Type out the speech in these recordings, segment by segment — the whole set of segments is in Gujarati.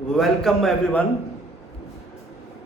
વેલકમ એવરીવન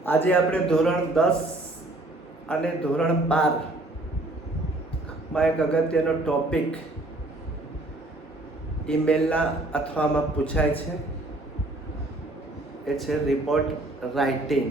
આજે આપણે ધોરણ દસ અને ધોરણ બારમાં એક અગત્યનો ટોપિક ઈમેલના અથવામાં પૂછાય છે. એ છે રિપોર્ટ રાઇટિંગ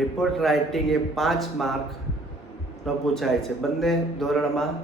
રિપોર્ટ રાઇટિંગ એ પાંચ માર્કનો પૂછાય છે. બંને ધોરણમાં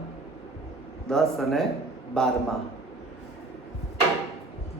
દસ અને બારમાં.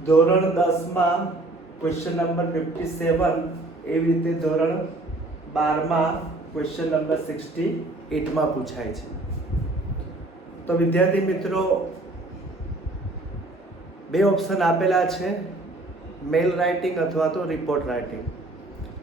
ધોરણ દસમાં ક્વેશ્ચન નંબર ફિફ્ટી સેવન એવી રીતે ધોરણ બારમાં ક્વેશ્ચન નંબર સિક્સટી એટમાં પૂછાય છે. તો વિદ્યાર્થી મિત્રો, બે ઓપ્શન આપેલા છે મેલ રાઇટિંગ અથવા તો રિપોર્ટ રાઇટિંગ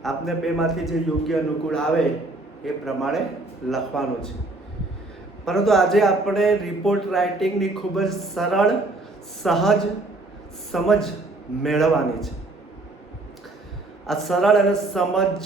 આપને બેમાંથી જે યોગ્ય અનુકૂળ આવે એ પ્રમાણે લખવાનું છે. પરંતુ આજે આપણે રિપોર્ટ રાઇટિંગની ખૂબ જ સરળ, સહજ સમજ મેળવવાની છે. આ સરળ અને સમજ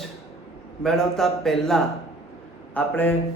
મેળવતા પહેલાં આપણે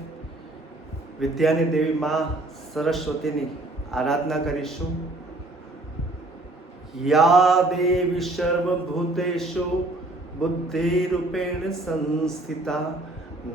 વિદ્યાની દેવી માં સરસ્વતીની આરાધના કરીશું. યા દેવી સર્વભૂતેષુ બુદ્ધિરૂપેણ સંસ્થિતા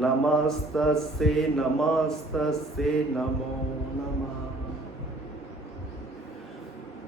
નમસ્તસ્તે નમસ્તસ્તે નમો નમઃ.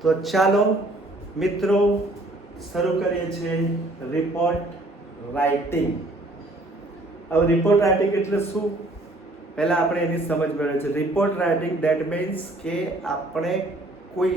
તો ચાલો મિત્રો, શરૂ કરીએ છીએ રિપોર્ટ રાઇટિંગ હવે રિપોર્ટ રાઇટિંગ એટલે શું? પહેલાં આપણે એની સમજ મેળવે છે રિપોર્ટ રાઇટિંગ દેટ મીન્સ કે આપણે કોઈ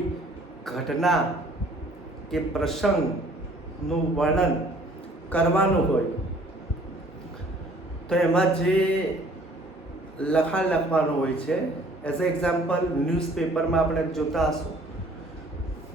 ઘટના કે પ્રસંગનું વર્ણન કરવાનું હોય. તો એમાં જે લખાણ લખવાનું હોય છે એઝ એક્ઝામ્પલ ન્યૂઝપેપરમાં આપણે જોતા હશું.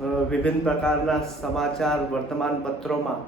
વિભિન્ન પ્રકારના સમાચાર વર્તમાન પત્રોમાં.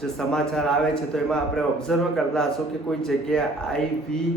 જે સમાચાર આવે છે તો એમાં આપણે ઓબ્ઝર્વ કરતા હશો કે કોઈ જગ્યાએ આઈ વી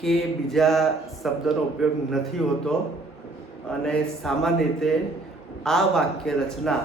કે બીજા શબ્દનો ઉપયોગ નથી હોતો. અને સામાન્ય રીતે આ વાક્ય રચના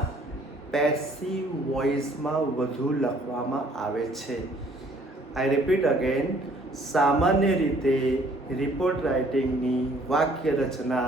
પેસિવ વોઇસમાં વધુ લખવામાં આવે છે. આઈ રિપીટ અગેન સામાન્ય રીતે રિપોર્ટ રાઇટિંગની વાક્ય રચના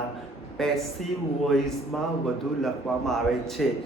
પેસિવ વોઇસમાં વધુ લખવામાં આવે છે.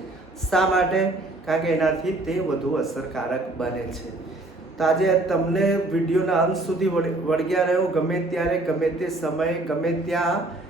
શા માટે? કારણ કે એનાથી તે વધુ અસરકારક બને છે. તો આજે તમને વિડીયોના અંત સુધી વળ- વળગ્યા રહ્યો ગમે ત્યારે, ગમે તે સમયે, ગમે ત્યાં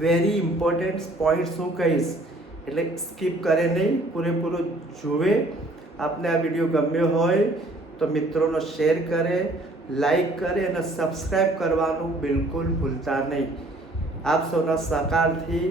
વેરી ઇમ્પોર્ટન્ટ પોઈન્ટ્સ હું કહીશ. એટલે સ્કીપ કરે નહીં. પૂરેપૂરો જોવે આપને આ વીડિયો ગમ્યો હોય તો મિત્રોનો શેર કરે લાઈક કરે અને સબસ્ક્રાઈબ કરવાનું બિલકુલ ભૂલતા નહીં. આપ સૌના સહકારથી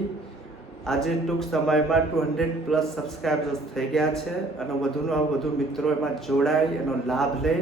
આજે ટૂંક સમયમાં ટુ હંડ્રેડ પ્લસ સબસ્ક્રાઈબર્સ થઈ ગયા છે અને વધુને વધુ મિત્રો એમાં જોડાય એનો લાભ લે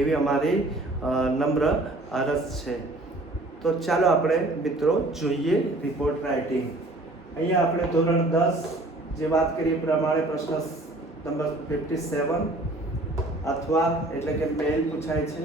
એવી અમારી નમ્ર અરજ છે. તો ચાલો આપણે મિત્રો જોઈએ રિપોર્ટ રાઇટિંગ અહીંયા આપણે ધોરણ દસ જે વાત કરીએ પ્રમાણે પ્રશ્ન નંબર ફિફ્ટી સેવન અથવા એટલે કે મેલ પૂછાય છે.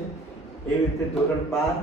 એવી રીતે ધોરણ બાર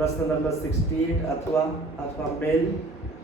પ્રશ્ન નંબર સિક્સટી એટ અથવા અથવા મેલ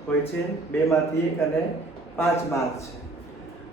હોય છે. બેમાંથી એક અને પાંચ માર્ક છે.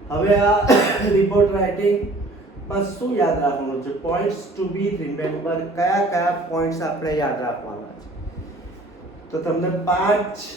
હવે આ રિપોર્ટ રાઇટિંગમાં શું યાદ રાખવાનું છે? પોઈન્ટ્સ ટુ બી રિમેમ્બર કયા કયા પોઈન્ટ્સ આપણે યાદ રાખવાના છે? તો તમને પાંચ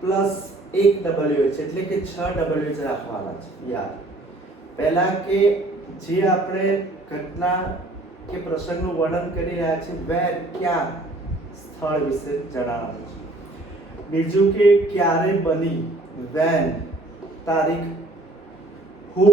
પ્લસ એક ડબલ્યુ છે, એટલે કે છ ડબલ્યુ જ રાખવાના છે. યાદ. પહેલા કે જે આપણે ઘટના કે પ્રસંગનું વર્ણન કરી રહ્યા છે વેર ક્યાં સ્થળ વિશે જણાવવાનું છે. બીજું કે ક્યારે બની વેન તારીખ હુ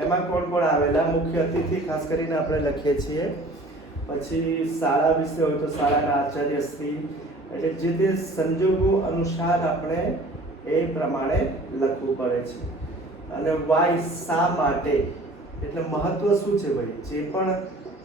એમાં કોણ કોણ આવેલા? મુખ્ય અતિથિ ખાસ કરીને આપણે લખીએ છીએ. પછી શાળા વિશે હોય તો શાળાના આચાર્યશ્રી એટલે જે તે સંજોગો અનુસાર આપણે એ પ્રમાણે લખવું પડે છે. અને વાય શા માટે? એટલે મહત્વ શું છે ભાઈ? જે પણ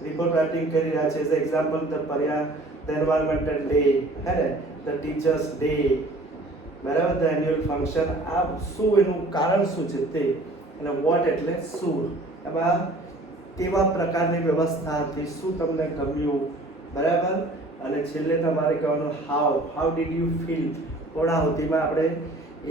રિપોર્ટ રાઇટિંગ કરી રહ્યા છે એઝ એક્ઝામ્પલ ધ પર્યા ધ એન્વાયરમેન્ટલ ડે હે ને ધ ટીચર્સ ડે બરાબર? ધ એન્યુઅલ ફંક્શન આ શું એનું કારણ શું છે તે? અને વોટ એટલે શું? એમાં કેવા પ્રકારની વ્યવસ્થા હતી? શું તમને ગમ્યું? બરાબર? અને છેલ્લે તમારે કહેવાનું how how did you feel પૂર્ણાહુતિમાં આપણે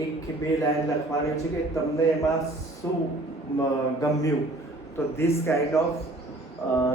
એક કે બે લાઈન લખવાની છે કે તમને એમાં શું ગમ્યું? તો this kind of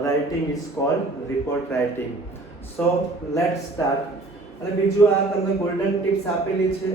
writing is called report writing so let start અને બીજું આ તમને ગોલ્ડન ટિપ્સ આપેલી છે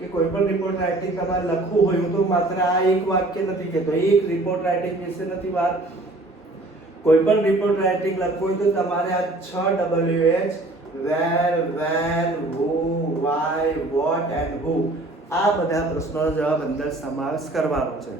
કે કોઈ પણ રિપોર્ટ રાઇટિંગ તમારે લખવું હોય, હું તો માત્ર આ એક વાક્ય નથી કહેતો, એક રિપોર્ટ રાઇટિંગ વિશે નથી વાત. કોઈ પણ રિપોર્ટ રાઇટિંગ લખવું હોય તો તમારે આ છ W H where where who why what and who આ બધા પ્રશ્નોનો જવાબ અંદર સમાવેશ કરવાનો છે.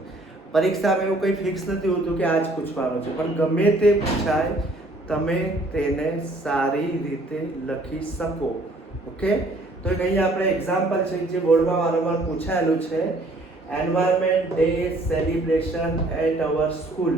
પરીક્ષામાં એવું કંઈ ફિક્સ નથી હોતું કે આ જ પૂછવાનું છે, પણ ગમે તે પૂછાય તમે તેને સારી રીતે લખી શકો. ઓકે તો એક અહીંયા આપણે એક્ઝામ્પલ છે જે બોર્ડમાં વારંવાર પૂછાયેલું છે. Environment day celebration at our school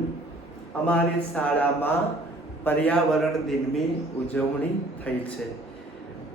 અમારી શાળામાં પર્યાવરણ દિનની ઉજવણી થઈ છે.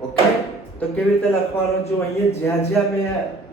ઓકે તો કેવી રીતે લખવાનું? જો અહીંયા જ્યાં જ્યાં મેં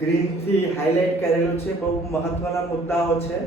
ગ્રીનથી હાઇલાઇટ કરેલું છે, બહુ મહત્વના મુદ્દાઓ છે.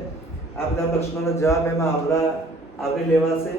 આ બધા પ્રશ્નોનો જવાબ એમાં આવરા આવરી લેવાશે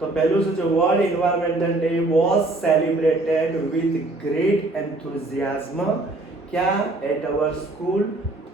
તો પહેલું શું છે world environmental day was celebrated with great enthusiasm ક્યાં એટ અવર સ્કૂલ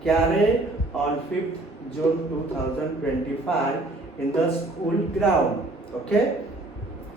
ક્યારે on fifth June two thousand twenty five in the school ground okay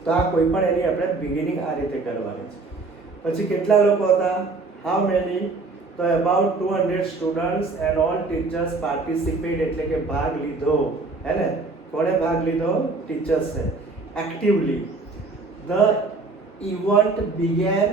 તો આ કોઈ પણ એની આપણે બિગિનિંગ આ રીતે કરવાની છે. પછી કેટલા લોકો હતા? હાઉ મેની તો about two hundred students and all teachers participate એટલે કે ભાગ લીધો, હે ને? કોણે ભાગ લીધો ટીચર્સે actively the event began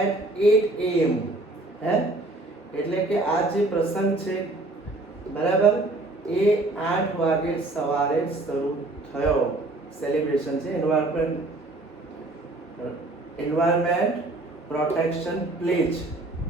at eight AM હે એટલે કે આ જે પ્રસંગ છે, બરાબર? એ આઠ વાગે સવારે શરૂ થયો. સેલિબ્રેશન છે. Environment environment protection pledge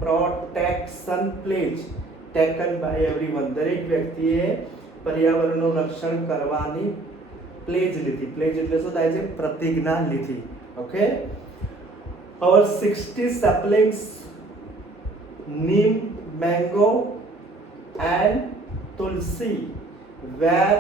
protection pledge taken by everyone દરેક વ્યક્તિએ પર્યાવરણનું રક્ષણ કરવાની પ્લેજ લીધી. પ્લેજ એટલે શું થાય છે? પ્રતિજ્ઞા લીધી. Okay our 60 saplings neem mango and tulsi were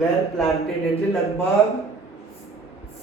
were planted એટલે લગભગ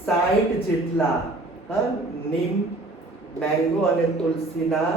60 જેટલા, હા નીમ મેંગો અને તુલસીના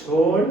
છોડ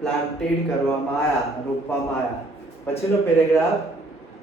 પ્લાન્ટેડ કરવામાં આવ્યા રોપવામાં આવ્યા પછીનો paragraph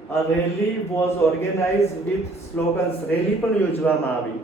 rally was organized with slogans rally પણ યોજવામાં આવી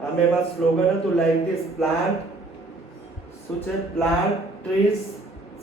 આમ એમાં સ્લોગન હતું લાઈક ધીસ પ્લાન્ટ શું છે પ્લાન્ટ ટ્રીઝ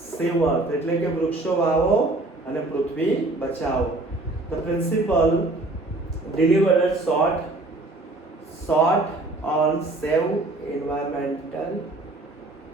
સેવ એટલે કે વૃક્ષો વાવો અને પૃથ્વી બચાવો the principal delivered short short on save environmental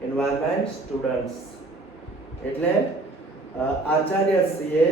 environment students એટલે આચાર્યશ્રીએ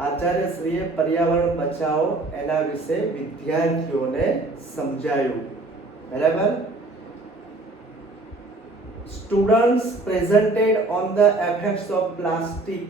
આચાર્યશ્રીએ પર્યાવરણ બચાવો એના વિશે વિદ્યાર્થીઓને સમજાયું બરાબર? Students presented on the effects of plastic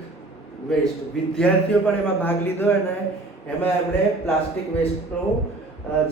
waste વિદ્યાર્થીઓ પણ એમાં ભાગ લીધો અને એમાં એમણે પ્લાસ્ટિક વેસ્ટનું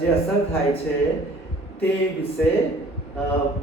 જે અસર થાય છે તે વિશે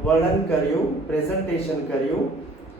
વર્ણન કર્યું પ્રેઝન્ટેશન કર્યું.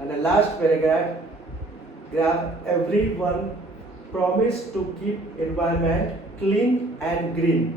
અને last paragraph graph everyone one promise to keep clean and green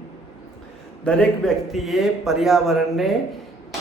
દરેક વ્યક્તિએ પર્યાવરણને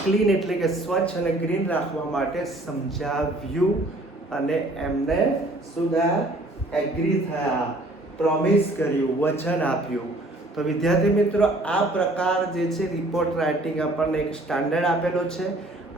ક્લીન એટલે કે સ્વચ્છ અને ગ્રીન રાખવા માટે સમજાવ્યું અને એમને સુધા એગ્રી થયા. પ્રોમિસ કર્યું, વચન આપ્યું. તો વિદ્યાર્થી મિત્રો, આ પ્રકાર જે છે રિપોર્ટ રાઇટિંગ આપણને એક સ્ટાન્ડર્ડ આપેલો છે.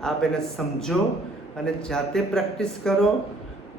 આપ એને સમજો અને જાતે પ્રેક્ટિસ કરો.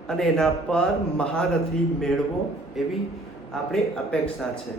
અને એના પર મહારથી મેળવો એવી આપણી અપેક્ષા છે.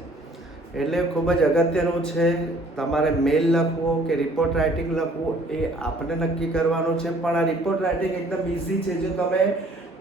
એટલે ખૂબ જ અગત્યનું છે, તમારે મેલ લખવો કે રિપોર્ટ રાઇટિંગ લખવું એ આપણે નક્કી કરવાનું છે. પણ આ રિપોર્ટ રાઇટિંગ એકદમ ઇઝી છે. જો તમે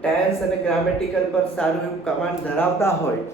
ટેન્સ અને ગ્રામેટિકલ પર સારું એવું કમાન્ડ ધરાવતા હોય,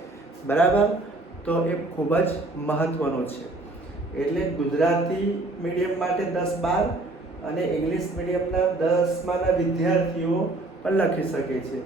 બરાબર? તો એ ખૂબ જ મહત્ત્વનું છે. એટલે ગુજરાતી મીડિયમ માટે દસ બાર અને ઇંગ્લિશ મીડિયમના દસમાંના વિદ્યાર્થીઓ પણ લખી શકે છે.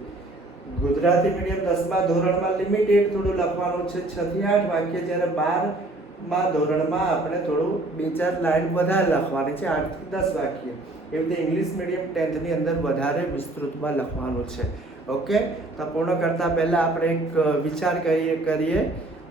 ગુજરાતી મીડિયમ દસમા ધોરણમાં લિમિટેડ થોડું લખવાનું છે. છ થી આઠ વાક્ય જ્યારે બારમાં ધોરણમાં આપણે થોડું બે ચાર લાઈન વધારે લખવાની છે. આઠથી દસ વાક્ય. એવી રીતે ઇંગ્લિશ મીડિયમ ટેન્થની અંદર વધારે વિસ્તૃતમાં લખવાનું છે. ઓકે? તો પૂર્ણ કરતાં પહેલાં આપણે એક વિચાર કરીએ કરીએ.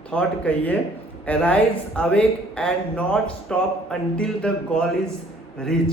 થોટ કહીએ. Arise awake and not stop until the goal is reach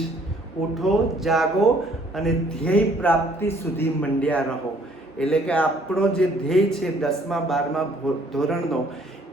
ઉઠો, જાગો અને ધ્યેય પ્રાપ્તિ સુધી મંડ્યા રહો. એટલે કે આપણો જે ધ્યેય છે દસમા, બારમા ધોરણનો,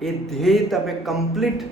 એ ધ્યેય તમે કમ્પ્લીટ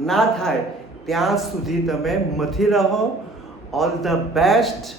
ના થાય ત્યાં સુધી તમે મથી રહો. All the best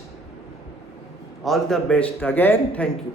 all the best again thank you